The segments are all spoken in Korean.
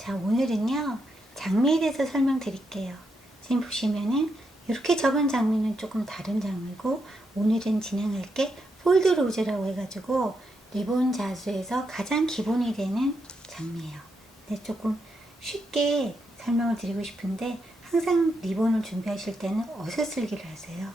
자, 오늘은요, 장미에 대해서 설명드릴게요. 지금 보시면은, 이렇게 접은 장미는 조금 다른 장미고, 오늘은 진행할 게 폴드 로즈라고 해가지고, 리본 자수에서 가장 기본이 되는 장미예요. 근데 조금 쉽게 설명을 드리고 싶은데, 항상 리본을 준비하실 때는 어디서 쓸기를 하세요?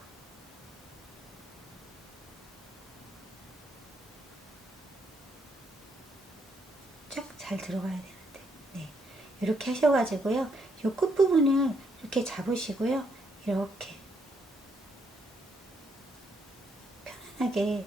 쫙 잘 들어가야. 네. 이렇게 하셔가지고요. 요 끝부분을 이렇게 잡으시고요. 이렇게. 편안하게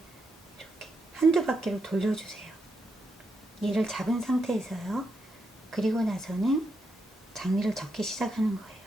이렇게 한두 바퀴를 돌려주세요. 얘를 잡은 상태에서요. 그리고 나서는 장미를 적기 시작하는 거예요.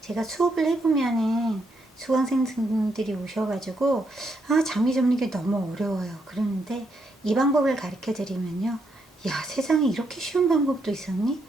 제가 수업을 해보면은 수강생들이 오셔가지고 아 장미 접는 게 너무 어려워요. 그러는데 이 방법을 가르쳐 드리면요, 야 세상에 이렇게 쉬운 방법도 있었니?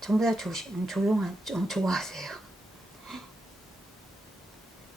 전부 다 조, 조용한 좀 좋아하세요.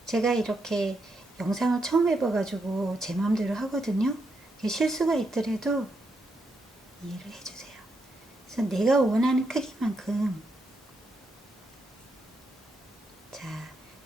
제가 이렇게 영상을 처음 해봐가지고 제 마음대로 하거든요. 실수가 있더라도 이해를 해주세요. 그래서 내가 원하는 크기만큼 자,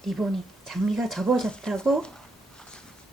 리본이 장미가 접어졌다고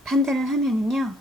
판단을 하면은요.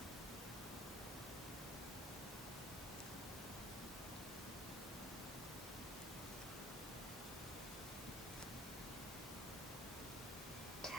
자,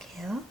이렇게요.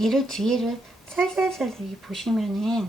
얘를 뒤에를 살살살살 이렇게 보시면은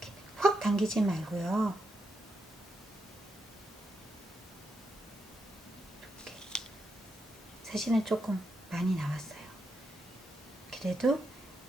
이렇게 확 당기지 말고요. 사실은 조금 많이 나왔어요. 그래도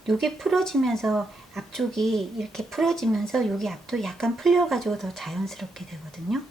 요게 풀어지면서 앞쪽이 이렇게 풀어지면서 여기 앞도 약간 풀려가지고 더 자연스럽게 되거든요.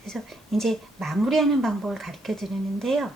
그래서 이제 마무리하는 방법을 가르쳐 드리는데요.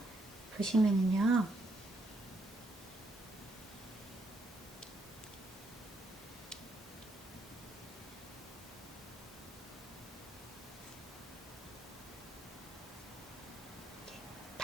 보시면은요.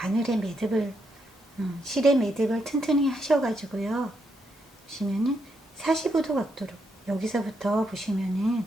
바늘의 매듭을 음, 실의 매듭을 튼튼히 하셔가지고요. 보시면은 45도 각도로 여기서부터 보시면은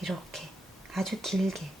이렇게 아주 길게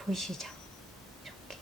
보이시죠? 이렇게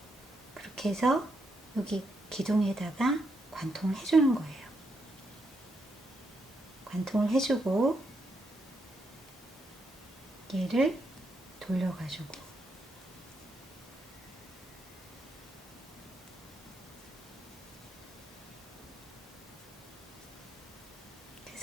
그렇게 해서 여기 기둥에다가 관통을 해주는 거예요. 관통을 해주고 얘를 돌려가지고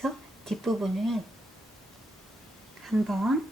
그래서 뒷부분을 한번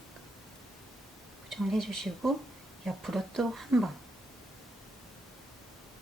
고정을 해주시고 옆으로 또 한번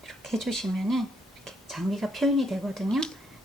이렇게 해주시면은 이렇게 장미가 표현이 되거든요.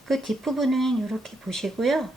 그 뒷부분은 이렇게 보시고요.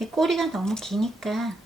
이 꼬리가 너무 기니까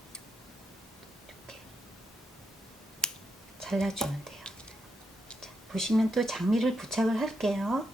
이렇게 잘라주면 돼요. 자, 보시면 또 장미를 부착을 할게요.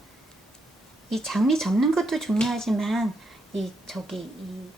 이 장미 접는 것도 중요하지만 이 저기 이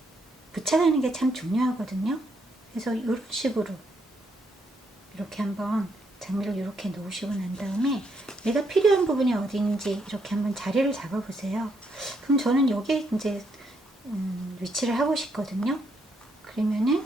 부착하는 게 참 중요하거든요. 그래서 이런 식으로 이렇게 한번 장미를 이렇게 놓으시고 난 다음에 내가 필요한 부분이 어디 있는지 이렇게 한번 자리를 잡아보세요. 그럼 저는 여기에 이제 음, 위치를 하고 싶거든요. 그러면은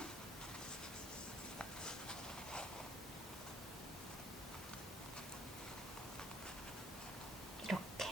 이렇게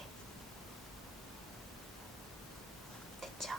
됐죠?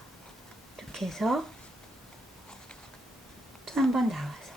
이렇게 해서 또 한 번 나와서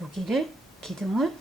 여기를 기둥을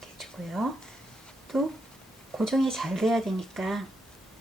이렇게 해주고요. 또 고정이 잘 돼야 되니까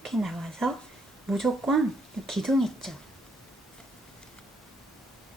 이렇게 나와서 무조건 이 기둥 있죠.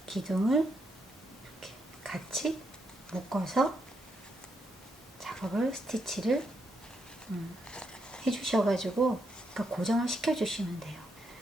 기둥을 이렇게 같이 묶어서 작업을 스티치를 음, 해주셔가지고 그러니까 고정을 시켜주시면 돼요.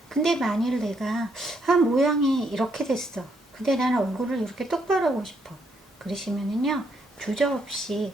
근데 만일 내가 아 모양이 이렇게 됐어. 근데 나는 얼굴을 이렇게 똑바로 하고 싶어. 그러시면은요 주저 없이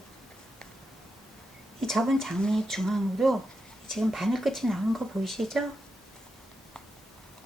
이 접은 장미 중앙으로 지금 바늘 끝이 나온 거 보이시죠?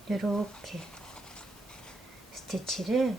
이렇게 스티치를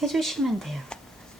해주시면 돼요.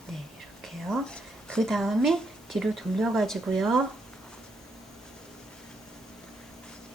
네, 이렇게요. 그 다음에 뒤로 돌려가지고요.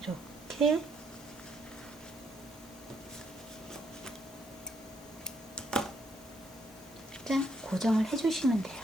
이렇게 일단 고정을 해주시면 돼요.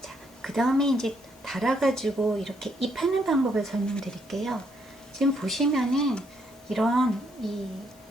자, 그 다음에 이제 달아가지고 이렇게 입하는 방법을 설명드릴게요. 지금 보시면은 이런 이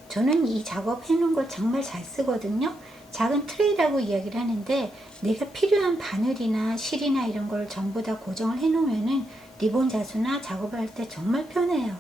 저는 이 작업 해놓은 걸 정말 잘 쓰거든요. 작은 트레이라고 이야기를 하는데 내가 필요한 바늘이나 실이나 이런 걸 전부 다 고정을 해 놓으면은 리본 자수나 작업을 할 때 정말 편해요.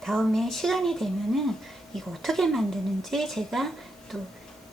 다음에 시간이 되면은 이거 어떻게 만드는지 제가 또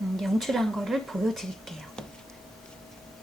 음, 연출한 거를 보여드릴게요.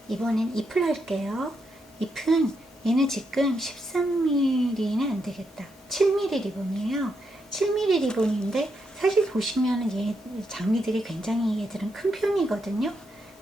이번엔 잎을 할게요. 잎은 얘는 지금 13mm는 안 되겠다. 7mm 리본이에요. 7mm 리본인데 사실 보시면은 얘 장미들이 굉장히 얘들은 큰 편이거든요.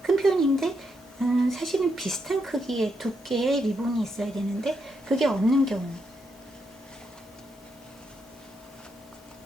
큰 편인데 음, 사실은 비슷한 크기의 두께의 리본이 있어야 되는데 그게 없는 경우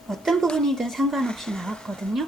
어떤 부분이든 상관없이 나왔거든요.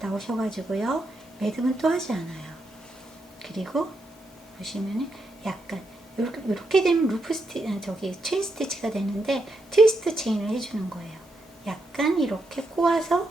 나오셔가지고요. 매듭은 또 하지 않아요. 그리고 보시면은 약간 요렇게 되면 루프 스티 아, 저기 체인 스티치가 되는데 트위스트 체인을 해주는 거예요. 약간 이렇게 꼬아서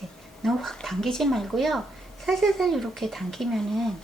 네, 너무 확 당기지 말고요. 살살살 이렇게 당기면은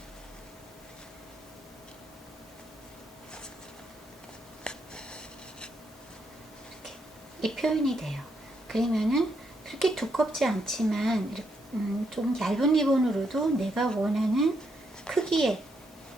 이렇게 이 표현이 돼요. 그러면은 그렇게 두껍지 않지만 이렇게, 음, 좀 얇은 리본으로도 내가 원하는 크기의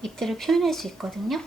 잎들을 표현할 수 있거든요.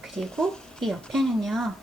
그리고 이 옆에는요.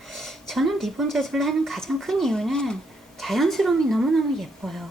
저는 리본 재질을 하는 가장 큰 이유는 자연스러움이 너무너무 예뻐요.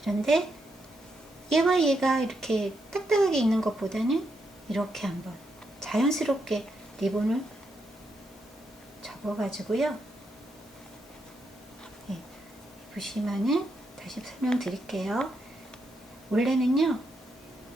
그런데 얘와 얘가 이렇게 딱딱하게 있는 것보다는 이렇게 한번 자연스럽게 리본을 접어가지고요. 예, 보시면은 다시 설명드릴게요. 원래는요,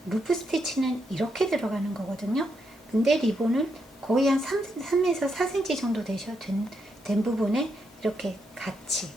루프 스티치는 이렇게 들어가는 거거든요. 근데 리본을 거의 한 3, 3에서 4cm 정도 되셔, 된, 된 부분에 이렇게 같이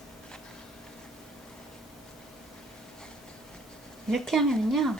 이렇게 하면은요,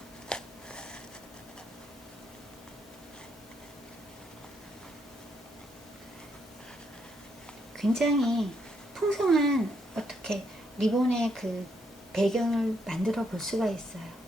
굉장히 풍성한 어떻게 리본의 그 배경을 만들어 볼 수가 있어요.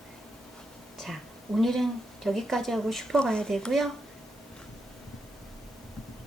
자, 오늘은 여기까지 하고 슈퍼 가야 되고요.